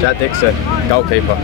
Jack Dixon, goalkeeper.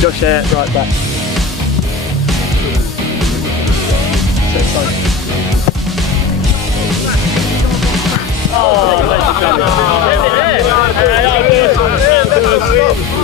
Josh Air, right back.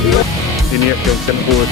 Iniesta on centre forward.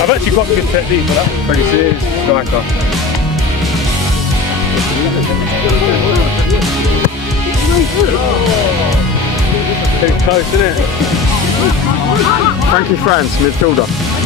I've actually got a good technique for that. Pretty serious striker. Too close, isn't it? Frankie France, midfielder.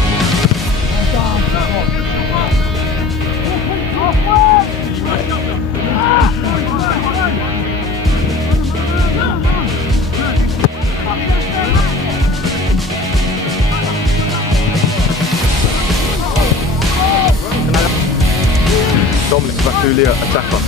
Dominic Vakulia, attacker.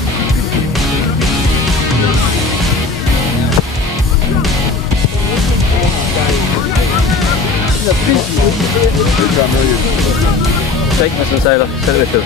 Teknes en zeiler, servitut.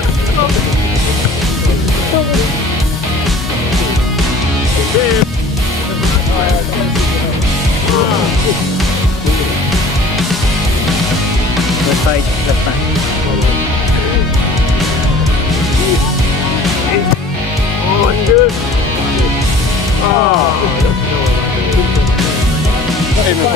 Left side, left back.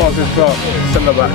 In the box as well, centre back.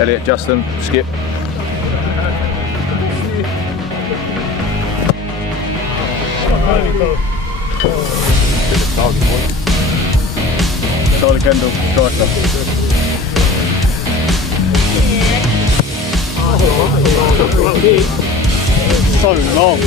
Elliot, Justham, Skip. Charlie Kendall, striker. So long.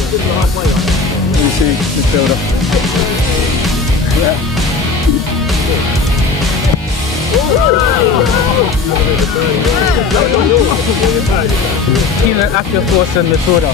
Musik, det står Killen aktar på sig med tårar.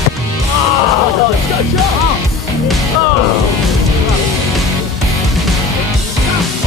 Fit.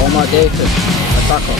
Omar Dayton, attacker.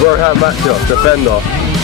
Rohan Matcha, defender.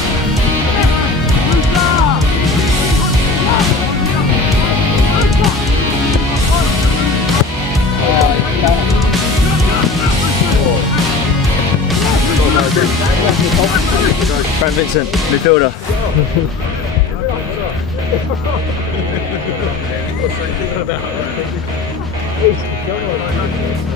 Frank Vincent, midfielder.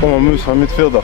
Kom maar, Moes, van midfielder.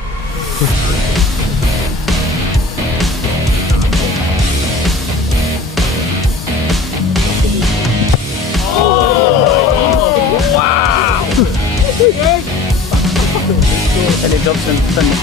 Elliot Dobson, defender.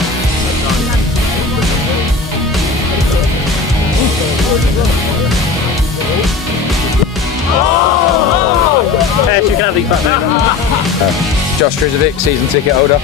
Hey, you can have these back now. Josh Drizovic, season ticket holder.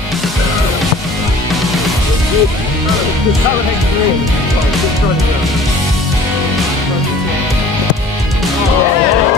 Oh.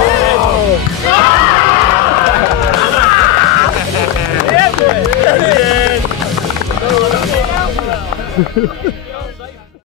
Bye.